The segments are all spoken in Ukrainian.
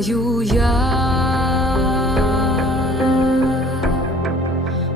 Таю я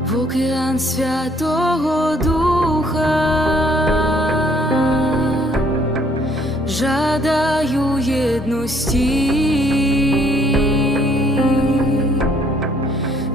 в океан Святого Духа, жадаю єдності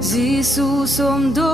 з Ісусом до.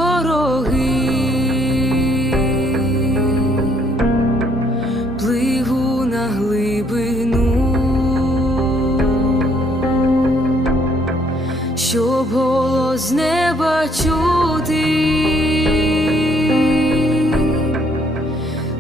голос неба чути,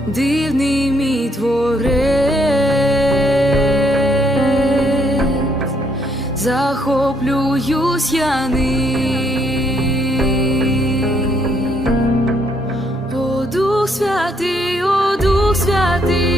дивний мій творець, захоплююсь я ним. О, Дух святий, о, Дух святий.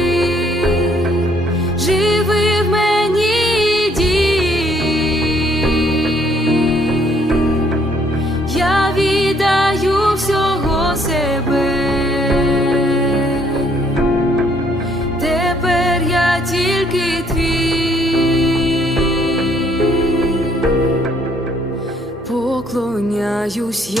Боюсь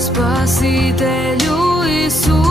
Спасителю Ісусу.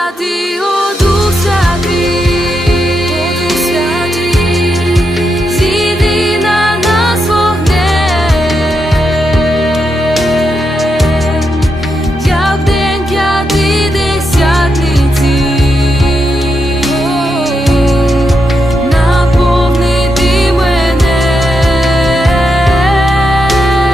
radio.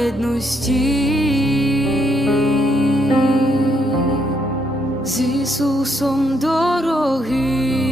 єдності з Ісусом дорогим.